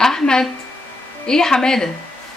أحمد إيه يا حمادة؟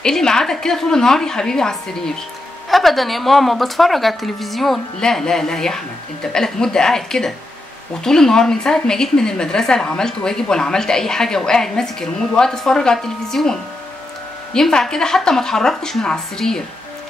إيه اللي مقعدك كده طول النهار يا حبيبي على السرير؟ ابدا يا ماما بتفرج على التلفزيون. لا لا لا يا أحمد أنت بقالك مدة قاعد كده وطول النهار من ساعة ما جيت من المدرسة لا عملت واجب ولا عملت أي حاجة وقاعد ماسك الريموت وقاعد تتفرج على التلفزيون. ينفع كده حتى ما اتحركتش من على السرير؟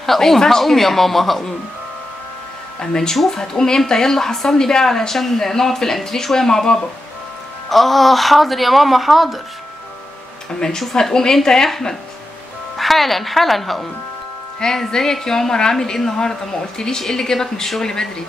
هقوم هقوم يا. ماما هقوم. أما نشوف هتقوم إمتى؟ يلا حصلني بقى علشان نقعد في الأنتريه شوية مع بابا. آه حاضر يا ماما حاضر. أما نشوف هتقوم إمتى يا أحمد؟ حالا حالا هقوم. ها إزيك يا عمر؟ عامل إيه النهارده؟ ما قلتليش إيه اللي جابك من الشغل بدري؟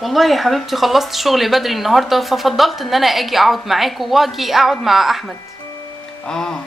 والله يا حبيبتي خلصت شغلي بدري النهارده ففضلت إن أنا آجي أقعد معاكم وأجي أقعد مع أحمد. آه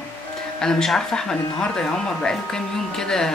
أنا مش عارفة أحمد النهارده يا عمر بقاله كام يوم كده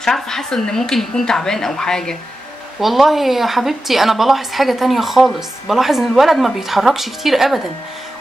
مش عارفة حاسة إن ممكن يكون تعبان أو حاجة. والله يا حبيبتي أنا بلاحظ حاجة تانية خالص. بلاحظ إن الولد ما بيتحركش كتير ابدا.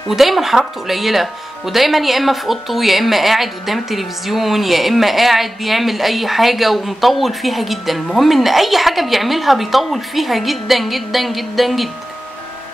ودايما حركته قليلة ودايما يا إما في أوضته يا إما قاعد قدام التلفزيون يا إما قاعد بيعمل أي حاجة ومطول فيها جدا. المهم إن أي حاجة بيعملها بيطول فيها جدا جدا جدا جدا.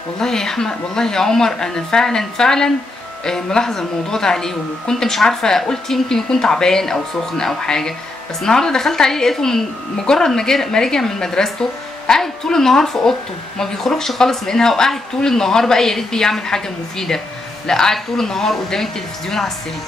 والله يا أحمد والله يا عمر أنا فعلا فعلا آه، ملاحظة الموضوع ده عليه وكنت مش عارفة قلت يمكن يكون تعبان أو سخن أو حاجة بس النهارده دخلت عليه لقيته مجرد ما جر- ما رجع من مدرسته قاعد طول النهار في اوضته ما بيخرجش خالص منها وقاعد طول النهار بقى يا ريت بيعمل حاجة مفيدة. لا قاعد طول النهار قدام التلفزيون على السرير.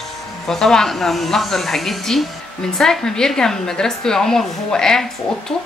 فطبعا أنا ملاحظه الحاجات دي. من ساعة ما بيرجع من مدرسته يا عمر وهو قاعد في أوضته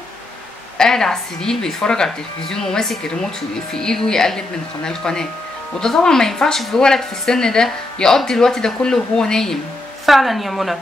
قاعد على السرير بيتفرج على التلفزيون وماسك الريموت في, إيده يقلب من قناة لقناة. وده طبعا ما ينفعش في ولد في السن ده يقضي الوقت ده كله وهو نايم. فعلا يا منى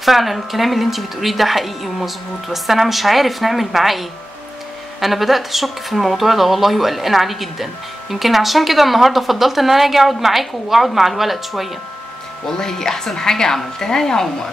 فعلا الكلام اللي انت بتقوليه ده حقيقي ومظبوط بس أنا مش عارف نعمل معاه إيه. أنا بدأت أشك في الموضوع ده والله وقلقان عليه جدا. يمكن عشان كده النهارده فضلت إن أنا أجي أقعد معاكم وأقعد مع الولد شوية. والله دي أحسن حاجة عملتها يا عمر.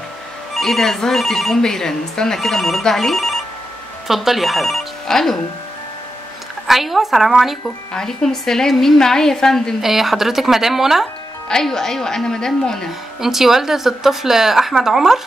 إيه ده ظاهر التليفون بيرن. استنى كده ما أرد عليه. اتفضلي يا حبيبتي. ألو. أيوه سلام عليكم. عليكم السلام. مين معايا يا فندم؟ إيه حضرتك مدام منى؟ أيوه أيوه أنا مدام منى. انت والدة الطفل أحمد عمر؟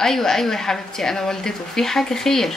أيوه أيوه يا حبيبتي أنا والدته. في حاجة خير؟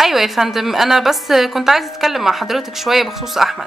أيوه يا فندم أنا بس كنت عايزة أتكلم مع حضرتك شوية بخصوص أحمد.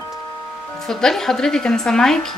اتفضلي حضرتك أنا سامعاكي.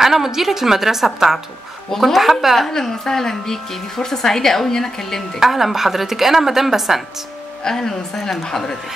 أنا مديرة المدرسة بتاعته وكنت حابة أهلا وسهلا بيكي دي فرصة سعيدة قوي إن أنا كلمتك. أهلا بحضرتك أنا مدام بسنت. أهلا وسهلا بحضرتك.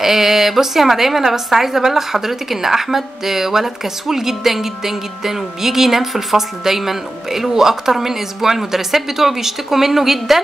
آه، بصي يا مدام أنا بس عايزة أبلغ حضرتك إن أحمد آه، ولد كسول جدا جدا جدا وبيجي ينام في الفصل دايما وبقاله أكتر من أسبوع المدرسات بتوعه بيشتكوا منه جدا.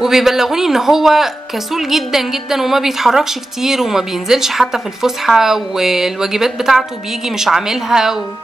وبيبلغوني إن هو كسول جدا جدا وما بيتحركش كتير وما بينزلش حتى في الفسحة والواجبات بتاعته بيجي مش عاملها و...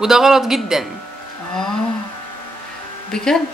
وده غلط جدا. آه. بجد؟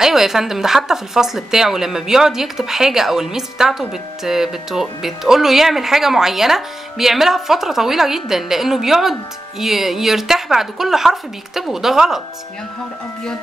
أيوه يا فندم ده حتى في الفصل بتاعه لما بيقعد يكتب حاجة أو الميس بتاعته بت بت بتقول له يعمل حاجة معينة بيعملها بفتره طويلة جدا لأنه بيقعد ي... يرتاح بعد كل حرف بيكتبه ده غلط. يا نهار أبيض!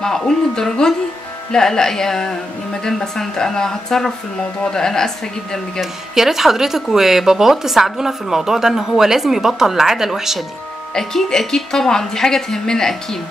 معقول للدرجة دي؟ لا لا يا يا مدام بسنت أنا هتصرف في الموضوع ده. أنا آسفة جدا بجد. يا ريت حضرتك وباباه تساعدونا في الموضوع ده إن هو لازم يبطل العادة الوحشة دي. أكيد أكيد طبعا. دي حاجة تهمنا أكيد.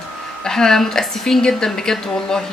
إحنا متأسفين جدا بجد والله.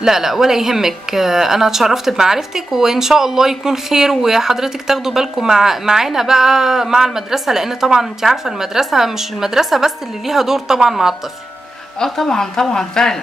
لا لا ولا يهمك. أنا اتشرفت بمعرفتك وإن شاء الله يكون خير وحضرتك تاخدوا بالكم مع معانا بقى مع المدرسة لأن طبعا انت عارفة المدرسة مش المدرسة بس اللي ليها دور طبعا مع الطفل. آه طبعا طبعا فعلا.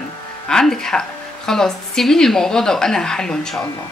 عندك حق. خلاص سيبيلي الموضوع ده وأنا هحله إن شاء الله.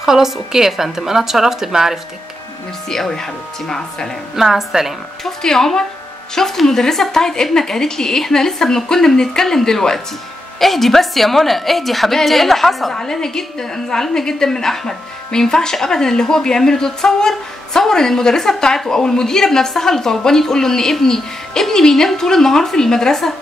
خلاص OK يا فندم. أنا اتشرفت بمعرفتك. ميرسي قوي يا حبيبتي. مع السلامة. مع السلامة. شفت يا عمر؟ شفت المدرسة بتاعت ابنك قالت لي إيه؟ إحنا لسه بن- كنا بنتكلم دلوقتي. اهدي بس يا منى. اهدي يا حبيبتي. إيه اللي أنا حصل؟ زعلانة جدا أنا زعلانة جدا من أحمد. ما ينفعش ابدا اللي هو بيعمله ده تصور تصور إن المدرسة بتاعته أو المديرة بنفسها اللي طلباني تقول له إن ابني ابني بينام طول النهار في المدرسة.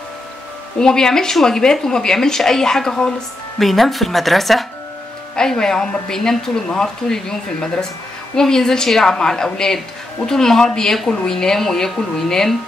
وما بيعملش واجبات وما بيعملش أي حاجة خالص. بينام في المدرسة؟ أيوه يا عمر بينام طول النهار طول اليوم في المدرسة. وما بينزلش يلعب مع الأولاد وطول النهار بياكل وينام وياكل وينام.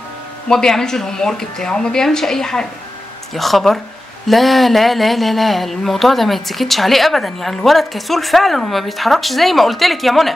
وما بيعملش الهوم ورك بتاعه وما بيعملش أي حاجة. يا خبر. لا لا لا لا لا الموضوع ده ما يتسكتش عليه ابدا. يعني الولد كسول فعلا وما بيتحركش زي ما قلت لك يا منى.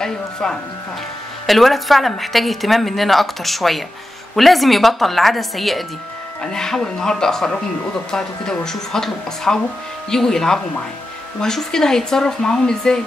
أيوه فعلا فعلا. الولد فعلا محتاج اهتمام مننا أكتر شوية ولازم يبطل العادة السيئة دي. أنا هحاول النهارده اخرجه من الاوضه بتاعته كده واشوف هطلب اصحابه يجوا يلعبوا معاه وهشوف كده هيتصرف معاهم إزاي.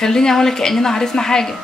خلينا ولا كأننا عرفنا حاجة.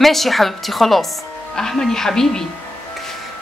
ماشي يا حبيبتي خلاص. أحمد يا حبيبي.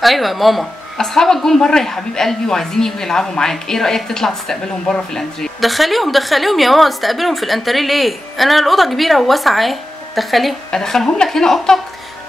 أيوه يا ماما. أصحابك جم بره يا حبيب قلبي وعايزين يجوا يلعبوا معاك. إيه رأيك تطلع تستقبلهم بره في الأنتريه؟ دخليهم دخليهم يا ماما استقبلهم في الأنتريه ليه؟ أنا الأوضة كبيرة وواسعة أهي. دخليهم. أدخلهم لك هنا أوضتك؟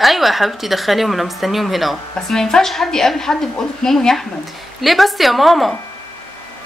أيوه يا حبيبتي دخليهم أنا مستنيهم هنا أهو. بس ما ينفعش حد يقابل حد في اوضه نومه يا أحمد. ليه بس يا ماما؟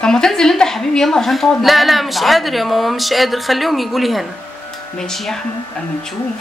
طب ما تنزل أنت يا حبيبي يلا عشان تقعد لا لا مش. قادر يا ماما مش قادر. خليهم يجوا لي هنا. ماشي يا أحمد أما نشوف.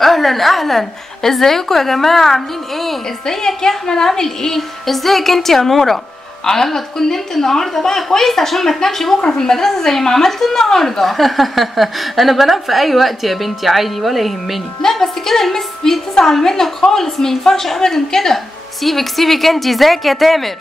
أهلا أهلا. ازيكم يا جماعة؟ عاملين إيه؟ إزيك يا أحمد؟ عامل إيه؟ إزيك أنت يا نورة؟ على الله تكون نمت النهارده بقى كويس عشان ما تنامش بكرة في المدرسة زي ما عملت النهارده. أنا بنام في أي وقت يا بنتي عادي ولا يهمني. لا بس كده المس بتزعل منك خالص ما ينفعش ابدا كده. سيبك سيبك انت إزيك يا تامر؟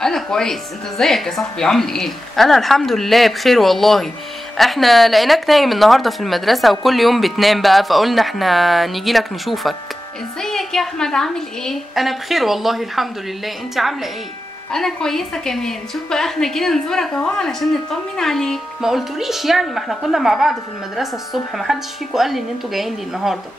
أنا كويس. أنت إزيك يا صاحبي؟ عامل إيه؟ أنا الحمد لله بخير والله. إحنا لقيناك نايم النهارده في المدرسة وكل يوم بتنام بقى فقلنا إحنا نيجي لك نشوفك. إزيك يا أحمد؟ عامل إيه؟ أنا بخير والله الحمد لله. انت عاملة إيه؟ أنا كويسة كمان. شوف بقى إحنا جينا نزورك أهو علشان نطمن عليك. ما قلتوليش يعني ما إحنا كنا مع بعض في المدرسة الصبح ما حدش فيكم قال لي إن أنتوا جايين لي النهارده.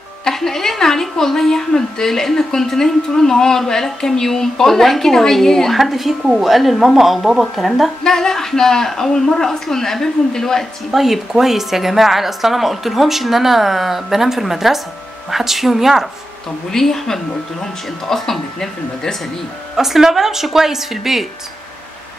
إحنا قلقنا عليك والله يا أحمد لانك كنت نايم طول النهار بقالك كام يوم. فقلنا أكيد أنتوا عيان. حد فيكم قال لماما أو بابا الكلام ده؟ لا لا إحنا أول مرة أصلا نقابلهم دلوقتي. طيب كويس يا جماعة أصل أنا ما قلتلهمش إن أنا بنام في المدرسة ما حدش فيهم يعرف. طب وليه يا أحمد ما قلتلهمش؟ أنت أصلا بتنام في المدرسة ليه؟ أصل ما بنامش كويس في البيت.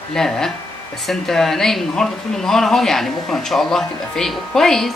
لا بس أنت نايم النهارده طول النهار أهو يعني بكرة إن شاء الله هتبقى فايق وكويس.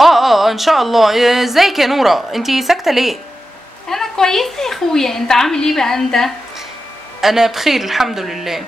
آه آه إن شاء الله. إيه، إزيك يا نورة؟ انتي ساكتة ليه؟ أنا كويسة يا أخويا. أنت عامل إيه بقى أنت؟ أنا بخير الحمد لله.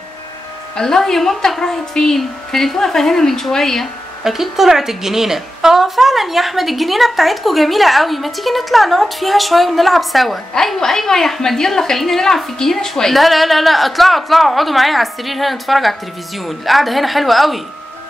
الله يا مامتك راحت فين؟ كانت واقفة هنا من شوية. أكيد طلعت الجنينة. آه فعلا يا أحمد الجنينة بتاعتكم جميلة قوي. ما تيجي نطلع نقعد فيها شوية ونلعب سوا؟ أيوه أيوه يا أحمد. يلا خلينا نلعب في الجنينة شوية. لا لا لا لا اطلعوا اطلعوا. اقعدوا معايا على السرير هنا نتفرج على التلفزيون. القعدة هنا حلوة قوي.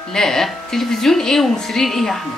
لا تلفزيون إيه وسرير إيه يا أحمد؟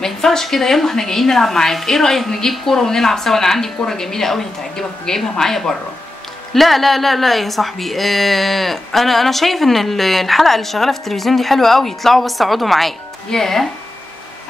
ما ينفعش كده. يلا إحنا جايين نلعب معاك. إيه رأيك نجيب كورة ونلعب سوا؟ أنا عندي كورة جميلة قوي هتعجبك. وجايبها معايا بره. لا لا لا لا يا صاحبي. آه أنا أنا شايف إن ال- الحلقة اللي شغالة في التلفزيون دي حلوة قوي. اطلعوا بس اقعدوا معايا. ياه.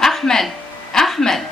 أحمد أحمد.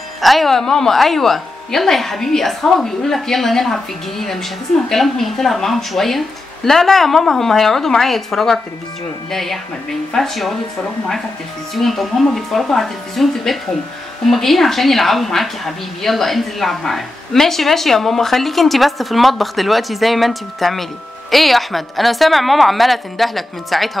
أيوه يا ماما أيوه. يلا يا حبيبي أصحابك بيقولوا لك يلا نلعب في الجنينة. مش هتسمع كلامهم وتلعب معاهم شوية؟ لا لا يا ماما هم هيقعدوا معايا يتفرجوا على التلفزيون. لا يا أحمد ما ينفعش يقعدوا يتفرجوا معاك على التلفزيون. طب هم بيتفرجوا على التلفزيون في بيتهم. هم جايين عشان يلعبوا معاك يا حبيبي. يلا انزل العب معاهم. ماشي ماشي يا ماما. خليكي انت بس في المطبخ دلوقتي زي ما انت بتعملي. إيه يا أحمد؟ أنا سامع ماما عمالة تندهلك من ساعتها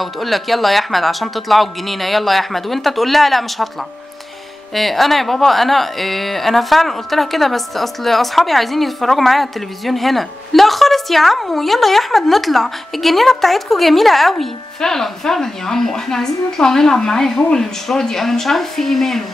وتقول لك يلا يا أحمد عشان تطلعوا الجنينة يلا يا أحمد. وأنت تقول لها لا مش هطلع. إيه أنا يا بابا أنا إيه أنا فعلا قلت لها كده بس أصل أصحابي عايزين يتفرجوا معايا على التلفزيون هنا. لا خالص يا عمو يلا يا أحمد نطلع. الجنينة بتاعتكم جميلة قوي. فعلا فعلا يا عمو. إحنا عايزين نطلع نلعب معاه هو اللي مش راضي أنا مش عارف في إيه ماله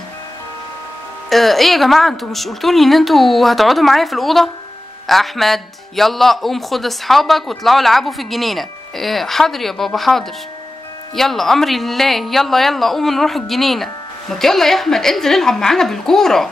إيه يا جماعة أنتوا مش قلتولي إن أنتوا هتقعدوا معايا في الأوضة؟ أحمد يلا قوم خد أصحابك واطلعوا العبوا في الجنينة. آه حاضر يا بابا حاضر. يلا امري لله. يلا يلا قوموا نروح الجنينة. ما يلا يا أحمد انزل العب معانا بالكورة.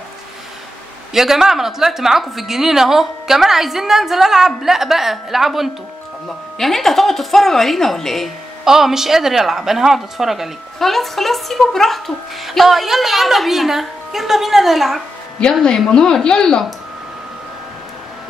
يا جماعة ما أنا طلعت معاكم في الجنينة أهو. كمان عايزين ننزل ألعب؟ لا بقى العبوا أنتوا. الله. يعني أنت هتقعد تتفرج علينا ولا إيه؟ آه مش قادر ألعب. أنا هقعد أتفرج عليكم. خلاص خلاص سيبه براحته آه يلا يلا بينا. يلا بينا نلعب. يلا يا منار يلا.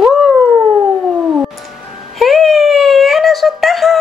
أوه. هي أنا شطها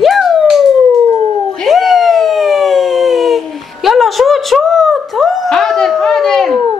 يو هي يلا شوت شوت أوه. حاضر حاضر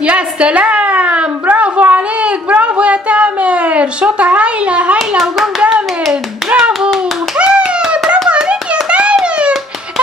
يا سلام برافو عليك برافو يا تامر شوطة هايلة هايلة وجون جامد برافو هي برافو عليك يا تامر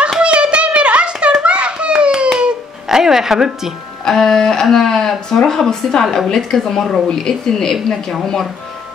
اخويا تامر اشطر واحد أيوه يا حبيبتي. آه أنا بصراحة بصيت على الأولاد كذا مرة ولقيت إن ابنك يا عمر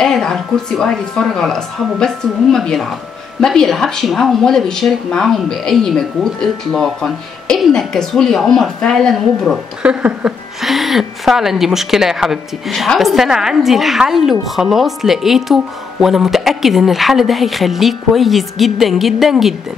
قاعد على الكرسي وقاعد يتفرج على أصحابه بس وهم بيلعبوا. ما بيلعبش معاهم ولا بيشارك معاهم بأي مجهود اطلاقا. ابنك كسول يا عمر فعلا وبرد. فعلا دي مشكلة يا حبيبتي. مش بس أنا عندي. الحل وخلاص لقيته وأنا متأكد إن الحل ده هيخليه كويس جدا جدا جدا.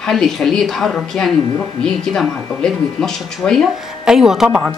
حل يخليه يتحرك يعني ويروح ويجي كده مع الأولاد ويتنشط شوية؟ أيوه طبعا.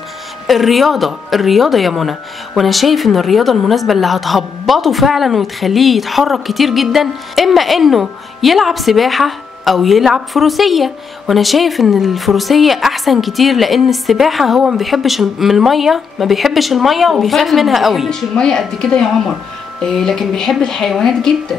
الرياضة الرياضة يا منى. وأنا شايف إن الرياضة المناسبة اللي هتهبطه فعلا وتخليه يتحرك كتير جدا إما إنه يلعب سباحة أو يلعب فروسية. وأنا شايف إن الفروسية أحسن كتير لأن السباحة هو ما بيحبش من المية ما بيحبش المية وبيخاف منها ما قوي. بيحبش المية قد كده يا عمر. إيه لكن بيحب الحيوانات جدا.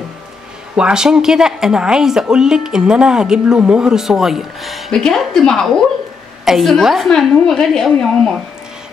وعشان كده أنا عايزة أقولك إن أنا هجيب له مهر صغير. بجد معقول؟ بس أيوة. أنا أسمع إن هو غالي قوي يا عمر.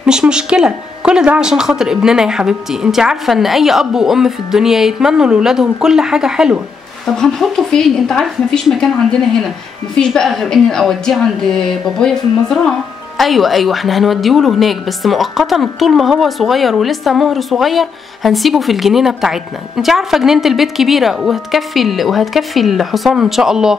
مش مشكلة. كل ده عشان خاطر ابننا يا حبيبتي. انت عارفة إن أي أب وأم في الدنيا يتمنوا لاولادهم كل حاجة حلوة. طب هنحطه فين؟ انت عارف مفيش مكان عندنا هنا. مفيش بقى غير إن أوديه عند بابايا في المزرعة. أيوه أيوه. إحنا هنوديه له هناك بس مؤقتا طول ما هو صغير ولسه مهر صغير هنسيبه في الجنينة بتاعتنا. أنت عارفة جنينة البيت كبيرة وهتكفي ال... وهتكفي الحصان إن شاء الله.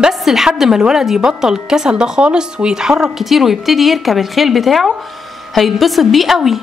بس لحد ما الولد يبطل الكسل ده خالص ويتحرك كتير ويبتدي يركب الخيل بتاعه هيتبسط بيه قوي.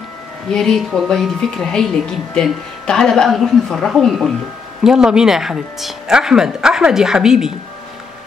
يا ريت والله دي فكرة هايلة جدا. تعالى بقى نروح نفرحه ونقول له. يلا بينا يا حبيبتي. أحمد أحمد يا حبيبي.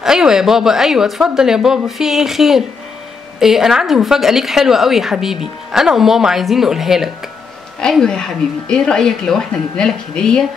أيوه يا بابا أيوه اتفضل يا بابا في إيه خير؟ إيه أنا عندي مفاجأة ليك حلوة قوي يا حبيبي. أنا وماما عايزين نقولها لك. أيوه يا حبيبي. إيه رأيك لو إحنا جبنا لك هدية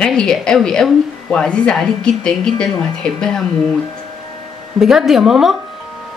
غالية قوي قوي وعزيزة عليك جدا جدا وهتحبها موت؟ بجد يا ماما؟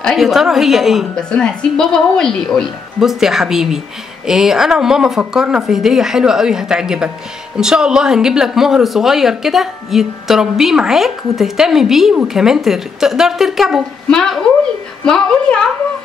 أيوه ترى أيوة هي طبعاً. إيه؟ بس أنا هسيب بابا هو اللي يقول لك. بص يا حبيبي إيه أنا وماما فكرنا في هدية حلوة قوي هتعجبك. إن شاء الله هنجيب لك مهر صغير كده يتربيه معاك وتهتم بيه وكمان تر... تقدر تركبه. معقول؟ معقول يا عمو؟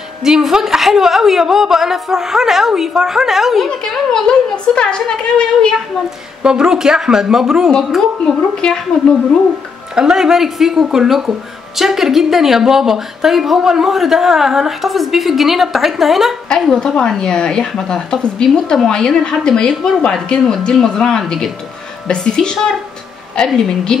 دي مفاجأة حلوة قوي يا بابا أنا فرحانة قوي فرحانة قوي أنا كمان والله مبسوطة عشانك قوي قوي يا أحمد. مبروك يا أحمد مبروك. مبروك مبروك يا أحمد مبروك. الله يبارك فيكم كلكم متشكر جدا يا بابا. طيب هو المهر ده هنحتفظ بيه في الجنينة بتاعتنا هنا؟ أيوه طبعا يا يا أحمد هنحتفظ بيه مدة معينة لحد ما يكبر وبعد كده نوديه المزرعة عند جده. بس في شرط قبل ما نجيب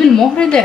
المهر ده.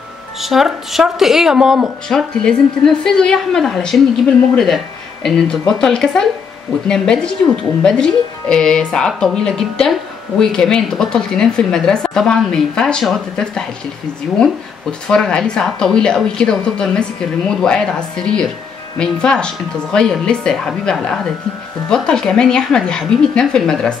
شرط؟ شرط إيه يا ماما؟ شرط لازم تنفذه يا أحمد علشان نجيب المهر ده. إن أنت تبطل الكسل وتنام بدري وتقوم بدري آه ساعات طويلة جدا وكمان تبطل تنام في المدرسة. طبعا ما ينفعش اقعد تفتح التلفزيون وتتفرج عليه ساعات طويلة قوي كده وتفضل ماسك الريموت وقاعد على السرير. ما ينفعش انت صغير لسه يا حبيبي على القعده دي. وتبطل كمان يا أحمد يا حبيبي تنام في المدرسة.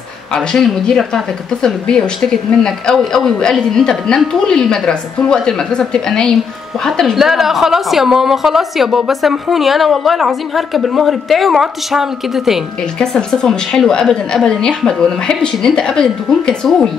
علشان المديرة بتاعتك اتصلت بيا واشتكت منك قوي قوي وقالت إن أنت بتنام طول المدرسة. طول وقت المدرسة بتبقى نايم وحتى مش لا لا خلاص. يا ماما خلاص يا بابا سامحوني. أنا والله العظيم هركب المهر بتاعي وما عدتش هعمل كده تاني. الكسل صفة مش حلوة أبدا أبدا يا أحمد. وأنا ما أحبش إن أنت أبدا تكون كسول.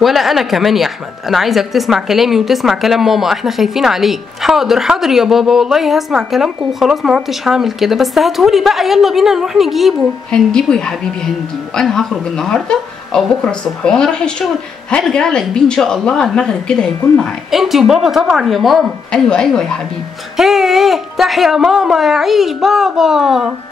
ولا أنا كمان يا أحمد. أنا عايزك تسمع كلامي وتسمع كلام ماما. إحنا خايفين عليك. حاضر حاضر يا بابا. والله هسمع كلامكم وخلاص ما عدتش هعمل كده. بس هاتهولي بقى. يلا بينا نروح نجيبه. هنجيبه يا حبيبي هنجيبه. أنا هخرج النهاردة أو بكرة الصبح وأنا رايح الشغل. هرجع لك بيه إن شاء الله على المغرب كده هيكون معاك. أنتي وبابا طبعا يا ماما. أيوه أيوه يا حبيبي. هيه تحيا ماما. يعيش بابا.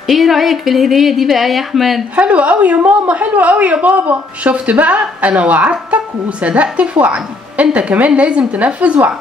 إيه رأيك في الهدية دي بقى يا أحمد؟ حلو قوي يا ماما. حلو قوي يا بابا. شفت بقى؟ أنا وعدتك وصدقت في وعدي. انت كمان لازم تنفذ وعدك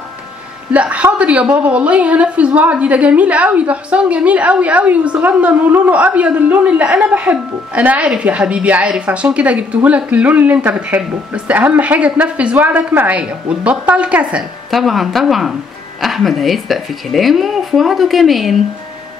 لا حاضر يا بابا والله هنفذ وعدي. ده جميل قوي ده حصان جميل قوي قوي وصغنن ولونه أبيض اللون اللي أنا بحبه. أنا عارف يا حبيبي عارف. عشان كده جبتهولك اللون اللي أنت بتحبه. بس أهم حاجة تنفذ وعدك معايا وتبطل كسل. طبعا طبعا. أحمد هيصدق في كلامه وفي وعده كمان.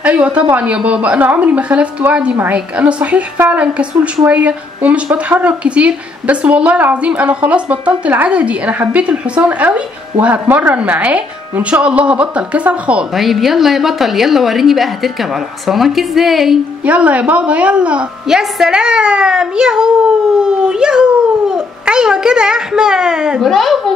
أيوه طبعا يا بابا أنا عمري ما خلفت وعدي معاك. أنا صحيح فعلا كسول شوية ومش بتحرك كتير بس والله العظيم أنا خلاص بطلت العادة دي. أنا حبيت الحصان قوي وهتمرن معاه وإن شاء الله هبطل كسل خالص. طيب يلا يا بطل يلا وريني بقى هتركب على حصانك إزاي. يلا يا بابا يلا. يا سلام يهو يهو أيوه كده يا أحمد. برافو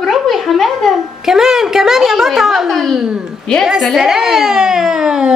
برافو يا حمادة. كمان كمان يا أيوة يا بطل. بطل. يا سلام.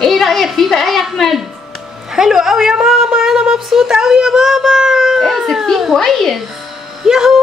إيه رأيك فيه بقى يا أحمد؟ حلو قوي يا ماما. أنا مبسوط قوي يا بابا امسك فيه كويس. ياهو.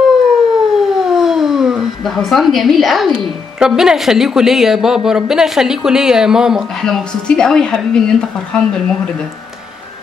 ده حصان جميل قوي ربنا يخليكوا ليا يا بابا. ربنا يخليكوا ليا يا ماما. إحنا مبسوطين قوي يا حبيبي إن أنت فرحان بالمهر ده.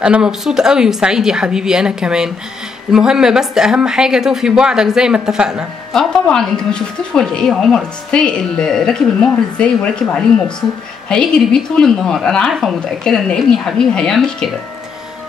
أنا مبسوط قوي وسعيد يا حبيبي أنا كمان. المهم بس أهم حاجة توفي بوعدك زي ما اتفقنا. آه طبعا أنت ما شفتوش ولا إيه يا عمر؟ تستاق ال- راكب المهر إزاي وراكب عليه ومبسوط؟ هيجري بيه طول النهار. أنا عارفة ومتأكدة إن ابني حبيبي هيعمل كده.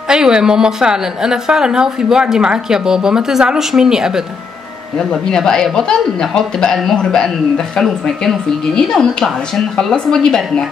أيوه يا ماما فعلا. أنا فعلا هوفي بوعدي معاك يا بابا. ما تزعلوش مني ابدا. يلا بينا بقى يا بطل. نحط بقى المهر بقى ندخله في مكانه في الجنينة ونطلع علشان نخلص واجباتنا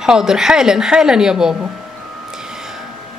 حاضر. حالا حالا يا بابا.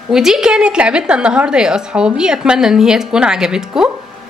ودي كانت لعبتنا النهارده يا أصحابي. أتمنى إن هي تكون عجبتكم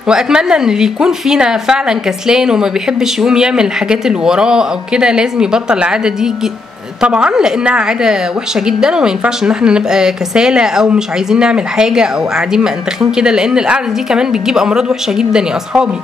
وأتمنى إن اللي يكون فينا فعلا كسلان وما بيحبش يقوم يعمل الحاجات اللي وراه أو كده لازم يبطل العادة دي طبعا لأنها عادة وحشة جدا وما ينفعش إن إحنا نبقى كسالى أو مش عايزين نعمل حاجة أو قاعدين مأنتخين كده لأن القعدة دي كمان بتجيب أمراض وحشة جدا يا أصحابي.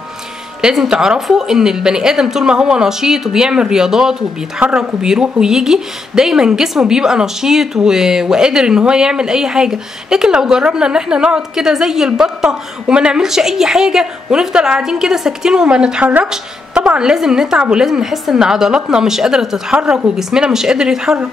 لازم تعرفوا إن البني آدم طول ما هو نشيط وبيعمل رياضات وبيتحرك وبيروح ويجي دايما جسمه بيبقى نشيط. وقادر إن هو يعمل أي حاجة لكن لو جربنا إن إحنا نقعد كده زي البطة وما نعملش أي حاجة ونفضل قاعدين كده ساكتين وما نتحركش طبعا لازم نتعب ولازم نحس إن عضلاتنا مش قادرة تتحرك وجسمنا مش قادر يتحرك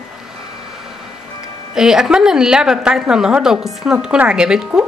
إيه، أتمنى إن اللعبة بتاعتنا النهارده وقصتنا تكون عجبتكم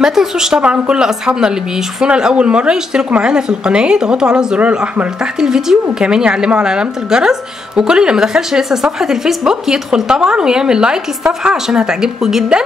ما تنسوش طبعا كل أصحابنا اللي بيشوفونا لأول مرة يشتركوا معانا في القناة يضغطوا على الزرار الأحمر اللي تحت الفيديو وكمان يعلموا على علامة الجرس وكل اللي ما دخلش لسه صفحة الفيسبوك يدخل طبعا ويعمل like للصفحة عشان هتعجبكم جدا.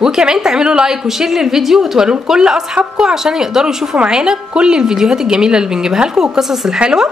وكمان تعملوا like و share للفيديو وتوروه لكل أصحابكم عشان يقدروا يشوفوا معانا كل الفيديوهات الجميلة اللي بنجيبها لكم والقصص الحلوة.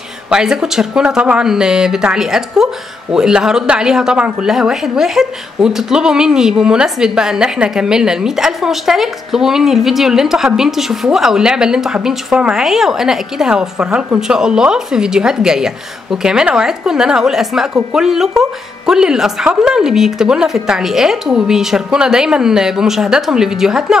وعايزاكم تشاركونا طبعا بتعليقاتكم واللي هرد عليها طبعا كلها واحد واحد وتطلبوا مني بمناسبة بقى إن إحنا كملنا ال ألف مشترك تطلبوا مني الفيديو اللي أنتوا حابين تشوفوه أو اللعبة اللي أنتوا حابين تشوفوها معايا وأنا أكيد هوفرها لكم إن شاء الله في فيديوهات جاية. وكمان أوعدكم إن أنا هقول أسماءكم كلكم كل أصحابنا اللي بيكتبوا لنا في التعليقات وبيشاركونا دايما بمشاهداتهم لفيديوهاتنا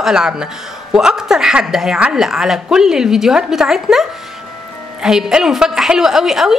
وألعابنا. وأكتر حد هيعلق على كل الفيديوهات بتاعتنا هيبقى له مفاجأة حلوة قوي قوي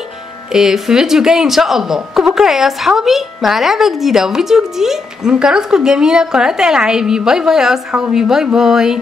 إيه، في فيديو جاي إن شاء الله. بكره يا أصحابي مع لعبة جديدة وفيديو جديد من قناتكم الجميلة قناة ألعابي. bye bye يا أصحابي bye bye.